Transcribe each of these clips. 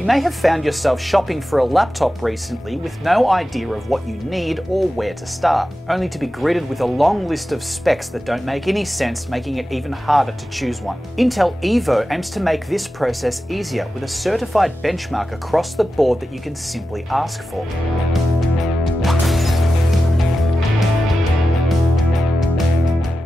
You may have found yourself shopping for a laptop recently with no idea of what you need or where to start, only to be greeted with a long list of specs that don't make any sense, making it even harder to choose one. Intel Evo aims to make this process easier with a certified benchmark across the board that you can simply ask for.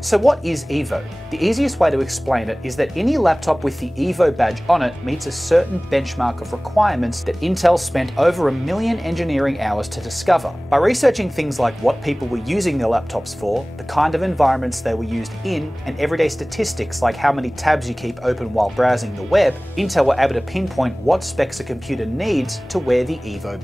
So what is Evo? The easiest way to explain it is that any laptop with the Evo badge on it meets a certain benchmark of requirements that Intel spent over a million engineering hours to discover. By researching things like what people were using their laptops for, the kind of environments they were used in, and everyday statistics like how many tabs you keep open while browsing the web, Intel were able to pinpoint what specs a computer needs to wear the Evo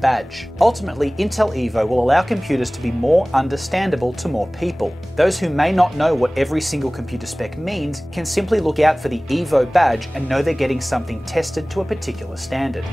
badge. Ultimately, Intel Evo will allow computers to be more understandable to more people. Those who may not know what every single computer spec means can simply look out for the EVO badge and know they're getting something tested to a particular standard.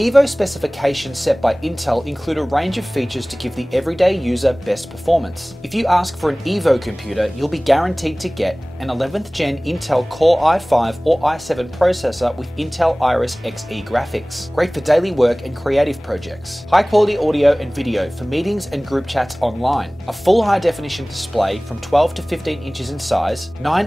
EVO specifications set by Intel include a range of features to give the everyday user best performance. If you ask for an EVO computer, you'll be guaranteed to get an 11th gen Intel Core i5 or i7 processor with Intel Iris Xe graphics. Great for daily work and creative projects. High quality audio and video for meetings and group chats online. A full high definition display from 12 to 15 inches in size. 9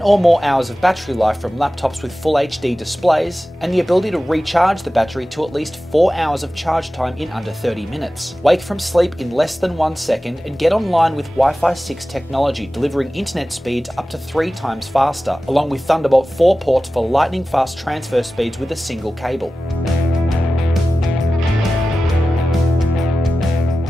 or more hours of battery life from laptops with full HD displays. And the ability to recharge the battery to at least 4 hours of charge time in under 30 minutes. Wake from sleep in less than 1 second and get online with Wi-Fi 6 technology delivering internet speeds up to 3 times faster, along with Thunderbolt 4 ports for lightning fast transfer speeds with a single cable.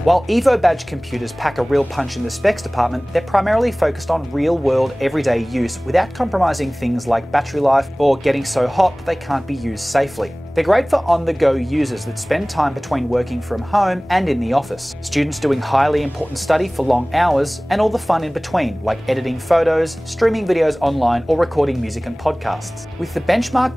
While Evo badge computers pack a real punch in the specs department, they're primarily focused on real world everyday use without compromising things like battery life or getting so hot that they can't be used safely. They're great for on-the-go users that spend time between working from home and in the office, students doing highly important study for long hours, and all the fun in between, like editing photos, streaming videos online, or recording music and podcasts. With the benchmark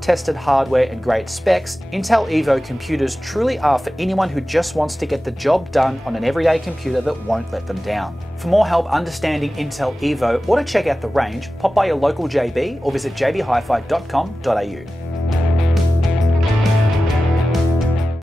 tested hardware and great specs, Intel Evo computers truly are for anyone who just wants to get the job done on an everyday computer that won't let them down. For more help understanding Intel Evo or to check out the range, pop by your local JB or visit jbhifi.com.au.